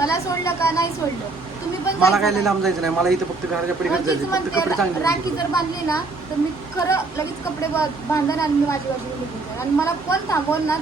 मला सोडलं का नाही सोडलं? तुम्ही पण मला जायचं काय लय. लांब जायचं नाही. मला इथं फक्त घराच्या पलीकडे मग तीच जायचं फक्त कपडे चांगले राखी. जर बांधली ना तर मी खरं लगेच कपडे बा- बांधन आणि मी माझी बाजू निघून जाईन आणि मला कोण थांबवल ना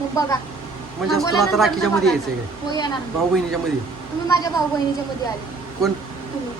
मग बघा. म्हणजे असं तुला आता थांबवल्यानंतर राखीच्या मध्ये बघा. यायचंय काय? हो येणार मी. भाऊ बहिणीच्या मध्ये? तुम्ही माझ्या भाऊ बहिणीच्या मध्ये आले. कोण? तुम्ही.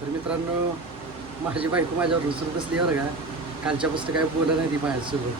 तर मित्रांनो माझी बायको माझ्यावर रुसून बसली बरं का. कालच्या पुस्तक काय बोलत नाही ती माझ्यासोबत.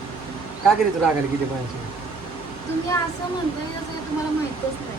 का करीत रागायला किती माझ्यासोबत तुम्ही असं म्हणताय जसं काही तुम्हाला माहितच नाही.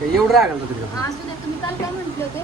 काय एवढं रागायला तरी का? असू दे तुम्ही काल काय म्हंटले होते?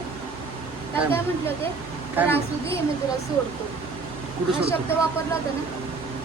काल काय म्हंटले होते? तर? असू दे मी तुला सोडतो. कुठं हा शब्द सोडतो वापरला होता ना?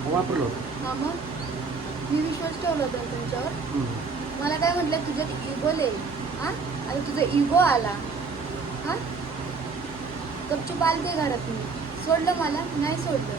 वापरलो. हा मग? मी विश्वास ठेवला होता तुमच्यावर. हम्म. मला काय म्हटलं तुझ्यात इगो लय हा? आणि तुझा इगो आला. हा? गपचूप आलते घरात मी. सोडलं मला? नाही सोडलं.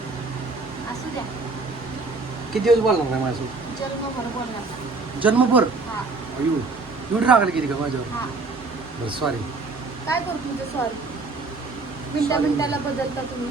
असू द्या. किती दिवस बोलणार नाही माझ्यासोबत? जन्मभर बोलणार. जन्मभर? हा. अयो एवढी रागायला किती का माझ्यावर बरं सॉरी काय करतो तुमचं सॉरी मिनटा. मिनिटाला बदलता तुम्ही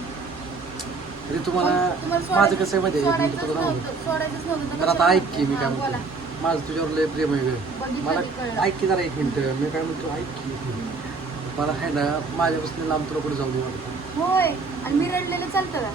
तरी तुम्हाला तुम्हाला माझं कसं आहे माहिती आहे? एक मिनिट सोडायचंच तुला सांगू. नव्हतं सोडायचंच नव्हतं तर आता ऐक की मी काय हा, बोला. म्हणतो माझं तुझ्यावर लय प्रेम आहे गं. बघितलं मला की कळलं. ऐक की जरा एक मिनिट मी काय म्हणतो ऐक की एक मिनिट. मला आहे ना माझ्यापासून लांब तुला कुठे जाऊ दे वाटतं होय आणि मी रडलेलं चालतं का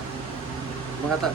मग आता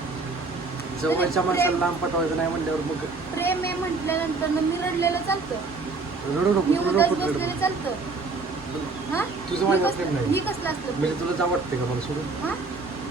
जवळच्या माणसाला लांब पटवायचं नाही म्हणल्यावर मग प्रेम आहे म्हटल्यानंतर मी रडलेलं चालतं रडू नको मी रडू उदास नको रडू. बसलेलं चालतं. हा? तुझं मी माझ्यावर कसलं- प्रेम नाही. मी कसलं असलं म्हणजे तुला वाटते का मला सोडून? हा?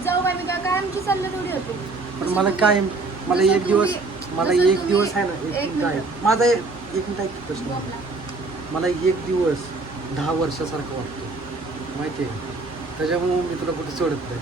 जाऊ बाई मी काय काय आमची चाललं थोडी होते. पण मला काय मला जसं एक दिवस तुम्ही- मला जसं एक तुम्ही- दिवस आहे ना एक एक मिनिट आहे. मिनिट. माझा एक एक मिनिट ऐक प्रश्न. बोला. मला एक दिवस दहा वर्षासारखं वाटतो. माहिती आहे? त्याच्यामुळे मी तुला कुठे सोडत नाही.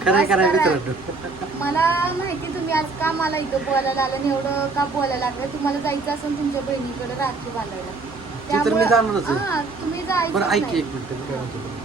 खरं खरं मित्रांनो. मला माहिती तुम्ही आज का मला इथं बोलायला आलं आणि एवढं का बोलायला लागलं? तुम्हाला जायचं असेल तुमच्या बहिणीकडे राखी बांधायला तर मी त्यामुळं- जाणारच आहे. हा, तुम्ही जायचं बरं ऐक की एक मिनिट मी काय म्हणतो तुला.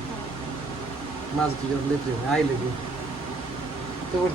माझं तुझ्यावर लय प्रेम आहे आय लव्ह यू तर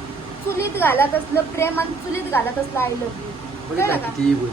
चुलीत घालत असलं प्रेम आणि चुलीत घालत असलं आय लव्ह यू बघितला किती इगो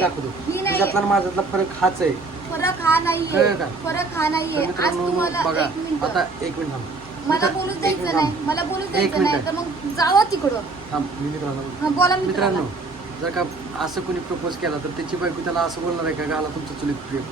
दाखवतो. ही नाही तुझ्यातला आणि माझ्यातला फरक हाच आहे. फरक हा नाहीये. कळलं का? फरक हा तर नाहीये आज मित्रांनो तुम्हाला बघा एक मिनिट. आता एक मिनिट थांब. मला बोलूच द्यायचं नाही. मला बोलूच द्यायचं नाही. तर मग जावं तिकडं थांब मी मित्रांनो हा बोला मित्रांनो मित्रांनो जर का असं कोणी प्रपोज केला तर त्याची बायको त्याला असं बोलणार आहे का घाला तुमचं चुलीत प्रेम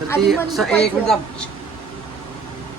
तर आधी ती एक मिनिट. थांब.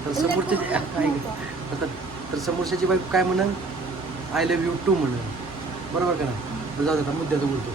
तर समोरची तर तर समोरच्याची बायको काय म्हणन? आय लव्ह यू टू म्हणन. बरोबर का तर जाऊ दे आता मुद्द्याचं बोलतो.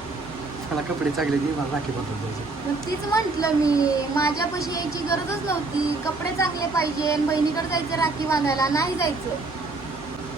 मला कपडे चांगले दे मला राखी पाठवत जायचं मग तीच म्हंटल मी माझ्यापाशी यायची गरजच नव्हती. कपडे चांगले पाहिजे आणि बहिणीकडे जायचं राखी बांधायला नाही जायचं.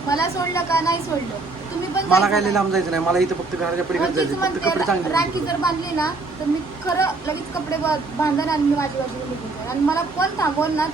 मला सोडलं का नाही सोडलं. तुम्ही पण मला काय. लांब जायचं नाही. मला इथं फक्त घराच्या पलीकडे तीच जायचं फक्त म्हणते, कपडे चांगले राखी. जर बांधली ना तर मी खरं लगेच कपडे बा- बांधन आणि मी माझी बाजू निघून जाईन. आणि मला कोण थांबवल ना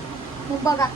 मग बघा.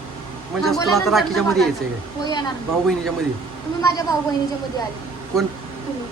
म्हणजे असं तुला आता थांबवल्यानंतर राखीच्या ना मध्ये बघा. यायचंय काय हो येणार. मी. भाऊ बहिणीच्या मध्ये तुम्ही माझ्या भाऊ बहिणीच्या मध्ये आले. कोण? तुम्ही.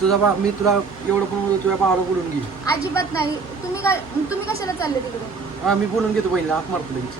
तुझा बा मी तुला एवढं पण बोलतो तुझ्या भावाला बोलून घे. अजिबात नाही. तुम्ही काय तुम्ही कशाला चालले तिकडे? हा मी बोलून घेतो बहिणीला हाक मारतो लगेच.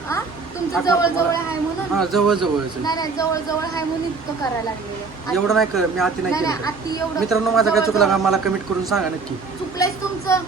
तुमचं जवळ जवळ आहे म्हणून? हा जवळ जवळ नाही नाही जवळ जवळ आहे म्हणून इतकं करायला लागलेलं एवढं नाही कर मी आती नाही केलं. एवढं मित्रांनो माझं काय चुकलं का? मला कमेंट करून सांगा नक्की. चुकलंयच तुमचं?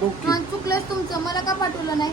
बघ की हा चुकलंयच तुमचं. मला का पाठवलं नाही?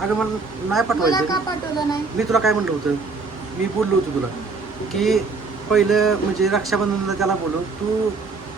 अगं मला नाही मला का पाठवायचं पाठवलं नाही? मी तुला काय म्हणलं होतं? मी बोललो होतो तुला की पहिलं म्हणजे रक्षाबंधनला त्याला बोलव. तू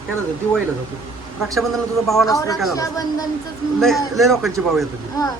त्याला जा दिवाळीला जातो. रक्षाबंधनला तुझा भावाला अहो, काय झालं लय लय लोकांची भाव येतात. हा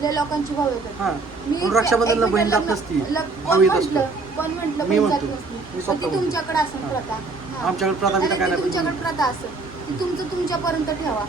लय लोकांची भाव येतात. हा. मी पण रक्षाबंधनला एक बहीण जात नसती. भाऊ कोण येत म्हटलं? असतो. कोण म्हटलं मी बहीण जात म्हणतो. नसती? मी पण स्वतः ती म्हणतो. तुमच्याकडे असेल हा. प्रथा. हा. आमच्याकडे प्रथा बिथा नाही, काय नाही तुमच्याकडे प्रथा असेल. ती तुमचं तुमच्यापर्यंत ठेवा.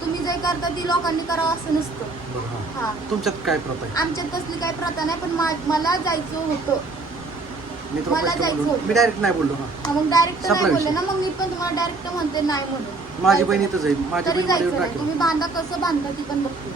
तुम्ही जे करता ती लोकांनी करावं असं नसतं. बरं हा. हा. तुमच्यात काय प्रथा आहे? आमच्यात तसली काही प्रथा नाही पण मा- मला जायचं होतं. मी तुला मला जायचं होतं. मी डायरेक्ट नाही बोललो हा. हा, मग डायरेक्ट संपला नाही बोलले विषय. ना मग मी पण तुम्हाला डायरेक्ट म्हणते नाही म्हणून. माझी बहीण. इथंच आहे. माझी तरी बहीण मला जायचं येऊन नाही. राखी तुम्ही बांधा कसं बांधता ती पण बघते.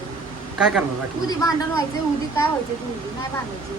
काय करणार राखी उदी भांडण व्हायचे उदी काय व्हायचे नाही बांधायची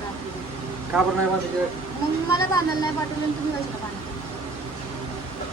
का बरं नाही बांधायची? मग मला बांधायला नाही पाठवलं आणि तुम्ही कशाला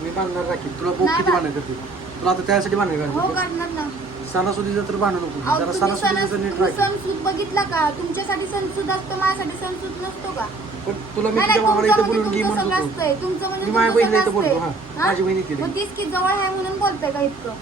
मी बांधणार राखी. तुला बोक नाही किती बांध- भांडण करते तुला आता त्यासाठी भांडण हो ना. सणासुदीचं तर भांडण नको. अहो, जरा तुम्ही सणासुदीचं सण नीट तुम्ही राख. सणसूद बघितला का? तुमच्यासाठी सणसूद असतो माझ्यासाठी सणसूद नसतो का? पण तुला मी नाही, नाही, तुझ्या भावाला तुमचं इथं म्हणजे बोलून घे तुमचं म्हणत सगळं होतो असतंय. तुमचं म्हणजे मी माझ्या तुमचं बहिणीला सगळं इथं बोलतो, असतंय. हा. माझी बहिणी. मग तीच की जवळ आहे म्हणून बोलताय का इतकं?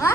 हा?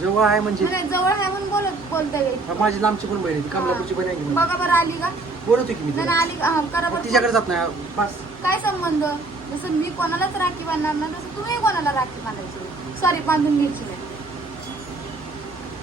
जेव्हा आहे म्हणजे? जवळ आहे म्हणून बोलत बोलताय का इतकं? हा, माझी लांबची पण बहीण आहे ती कमलापूरची बहीण आहे की मला. बघा बरं आली का? बोलवते की मी नाही तिला. नाही, आली का हा, करा बरं तिच्याकडे जात नाही बस. काय संबंध? जसं मी कोणालाच राखी बांधणार ना तसं तुम्ही कोणाला राखी बांधायची? सॉरी बांधून घ्यायची नाही.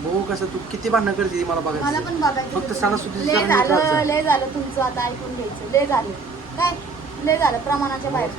भाऊ कसं तू किती भांडणं करते मला मला पण बघायचं फक्त होतं. सणासुदीचं लय जरा नीट राहत झालं. लय झालं तुमचं आता ऐकून घ्यायचं. लय झालं. काय? लय झालं प्रमाणाच्या बाहेर.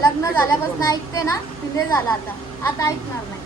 लग्न झाल्यापासून. ऐकते ना ते लय झालं आता. आता ऐकणार नाही.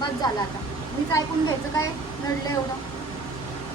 बस झालं आता. मीच ऐकून घ्यायचं काय? नडलं एवढं.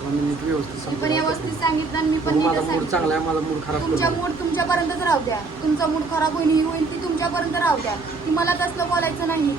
मला नीट व्यवस्थित मी समजून पण व्यवस्थित सांगितलं. आणि मी पण भाऊ, नीटच माझा मूड चांगला सांगितलं आहे माझा मूड खराब तुमच्या करू नको. मूड तुमच्यापर्यंतच राहू द्या तुमचा मूड खराब होईल ही होईल ती तुमच्यापर्यंत राहू द्या की मला तसलं बोलायचं नाही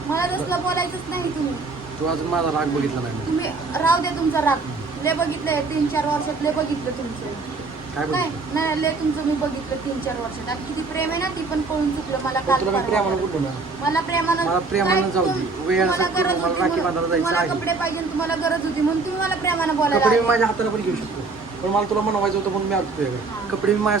मला तसलं बोलायचंच नाही तुम्ही तू अजून माझा राग बघितला नाही मी. तुम्ही राहू द्या तुमचा राग लय बघितलंय तीन चार वर्षात लय बघितलं तुमचं काय नाही लय तुमचं मी बघितलं तीन चार वर्षात आता किती प्रेम आहे ना ती पण कळून चुकलं मला काल तुला मी परवा. प्रेमानं बोललो ना मला प्रेमानं मला प्रेमानं काय जाऊ दे. तुम- वेळ तुम्हाला असेल तर गरज मला होती राखी म्हणून- बांधायला जायचं तुम्हाला आहे. कपडे पाहिजे तुम्हाला गरज होती म्हणून तुम्ही मला प्रेमानं बोलायला कपडे मी. माझ्या हाताने पण घेऊ शकतो पण मला तुला म्हणवायचं होतं म्हणून मी आलो तुझ्याकडे. कपडे मी माझ्या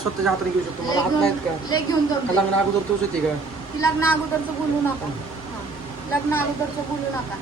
स्वतःच्या हाताने घेऊ शकतो मला हात नाहीत का लय घेऊन जाऊ का दे. लग्न अगोदर तूच होती का ती लग्न अगोदरचं बोलू नका हा. लग्न अगोदरचं बोलू नका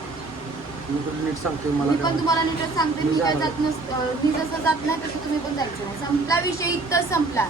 मी तुला नीट सांगते मला मी काय पण तुम्हाला नीटच सांगते मी मी काय जाणार. जात नसतं मी जसं जात नाही तसं तुम्ही पण जायचं नाही. संपला विषय इथंच संपला.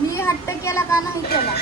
मी हट्ट केला का नाही केला?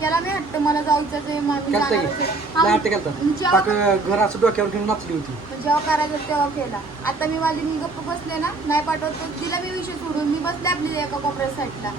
केला मी हट्ट मला जाऊचं मला? जाणारच आहे. जेव्हा पाक घर असं डोक्यावर घेऊन नाचली होती. जेव्हा करायचं तेव्हा केला. आता मी माझी मी गप्प बसले ना नाही पाठवत तर दिला मी विषय सोडून मी बसले आपली एका कोपऱ्या साईडला.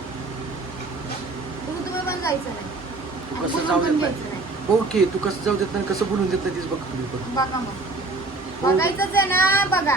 तुम्ही तुम्ही पण जायचं नाही. तू आणि कसं बोलून जाऊ पण देत घ्यायचं नाही. नाही भाऊ की तू कसं जाऊ देत नाही कसं बोलून देत नाही तीच बघ तुम्ही पण. बघा मग. बघायचंच आहे ना बघा.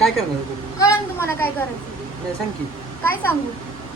काय करणार तू कळण तुम्हाला काय करायचं नाही सांग की. काय सांगू?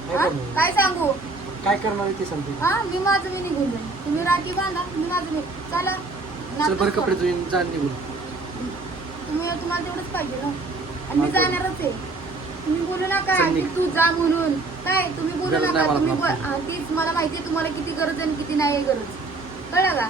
काय हा? करणार? काय सांगू? काय करणार आहे ते सांगते हा मी माझं मी निघून जाईन. तुम्ही राखी बांधा मी माझं मी चला. बरं कपडे सोड. जा निघून. तुम्ही तुम्हाला तेवढंच पाहिजे ना. आणि मी जाणारच आहे. तुम्ही बोलू नका चल की निघ. तू जा म्हणून. काय? तुम्ही बोलू गरज नका. मला तुम्ही हा, तीच मला माहिती आहे तुम्हाला किती गरज आहे आणि किती नाही आहे गरज. कळलं का?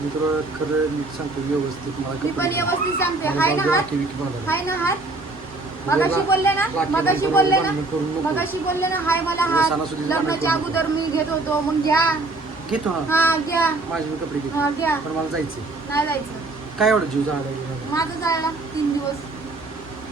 मी तुला खरं नीट सांगतो व्यवस्थित मला मी पण. व्यवस्थित सांगते. मला हाय जाऊ ना दे हात? बांधायला. हाय ना हात? मगाशी बोलले ना? मगाशी बोलले ना? बांधून करू नको. मगाशी बोलले ना? हाय मला हात. भांडण लग्नाच्या करू नको. अगोदर मी घेत होतो मग घ्या. घेतो हा हा घ्या. माझे मी कपडे घेतो. हा घ्या. पण मला जायचंय. नाही जायचं. काय एवढं जीव जायला माझं जाळलं तीन दिवस.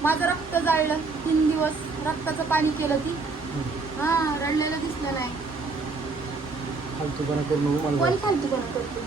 माझं रक्त जाळलं तीन दिवस. रक्ताचं पाणी केलं ती हा रडलेलं दिसलं नाही. फालतूपणा करू नको मला कोण जायचंय. फालतू कोण करतो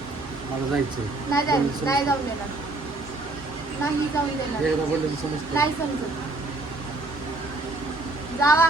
मला जायचंय. नाही कोणी नाही जाऊन देणार. नाही समज- देणार. एकदा बोललं की समजतं. नाही समजत. जावा.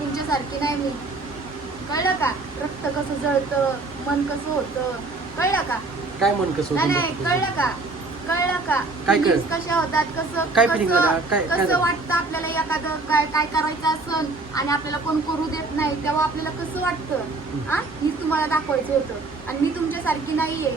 तुमच्यासारखी नाही मी. कळलं का? रक्त कसं जळतं मन कसं होतं? कळलं का? काय मन कसं नाही होतं नाही बघ कळलं का? का काय कळलं? Feelings कशा होतात? कसं काय feeling कसं- झाल्या? काय- काय कसं झालं? वाटतं आपल्याला एखादं काय काय करायचं असन आणि आपल्याला कोण करू देत नाही तेव्हा आपल्याला कसं वाटतं? हा? ही तुम्हाला दाखवायचं होतं. आणि मी तुमच्यासारखी नाहीये.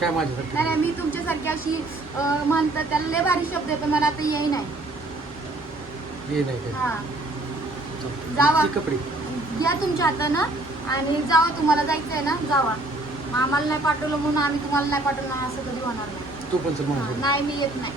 काय नाही माझ्यासाठी नाही मी तुमच्यासारखी अशी अं, म्हणतात त्याला लय भारी शब्द पण मला आता येई नाही. हे नाही काय? हा. चालतंय. जावा. ती कपडे. घ्या तुमच्या हातानं आणि जावा तुम्हाला जायचंय ना? जावा. मग आम्हाला नाही पाठवलं म्हणून आम्ही तुम्हाला नाही पाठवलं असं कधी होणार नाही. तू पण चल हा, माझ्या नाही मी येत नाही.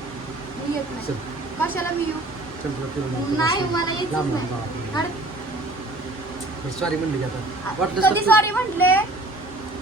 मी येत नाही. कशाला मी येऊ? चल तुला फिरून आणतो. नाही मला लांब नाही. लांब. अरे, सॉरी म्हणली की आता वाटलं कधी सॉरी म्हटले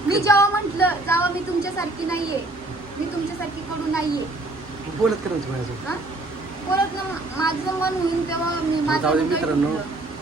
मी जेव्हा म्हंटल जावा मी तुमच्यासारखी नाहीये. मी तुमच्यासारखी कडू नाहीये. बोलत माझ्यासोबत? हा? बोलत ना माझं संवाद होईल तेव्हा मी माझं जाऊ दे काही मित्रांनो.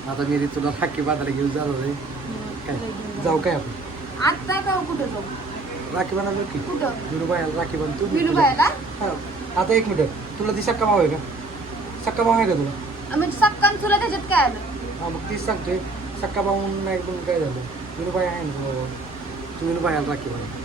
आता मी तुला राखी बांधायला घेऊन जाणार आहे. काय? जाऊ काय आपण? आता जाऊ कुठं जाऊ? राखी बांधायला की कुठं? विनूबाईला राखी बांधतो विनूबाईला हा. आता एक मिनिट. तुला ती सक्का भाव आहे का? सक्का भाव आहे का तुला? म्हणजे सक्कन तुला त्याच्यात काय आलं? हा मग तीच सांगतोय. सक्का भाऊन एकदम काय झालं? विनूबाई आहे ना भाऊ तू विनूबाईला राखी बांधा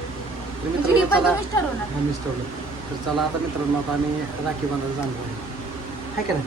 म्हणजे हे हा मिस ठेवलं तर चला आता मित्रांनो आता आम्ही राखी बांधायला जाणार आहे. आहे का नाही?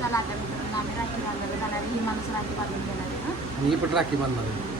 चला आता मित्रांनो आम्ही राखी बांधायला जाणार. ही माणूस राखी बांधून देणार आहे हा? आणि ही पण राखी बांधणार आहे.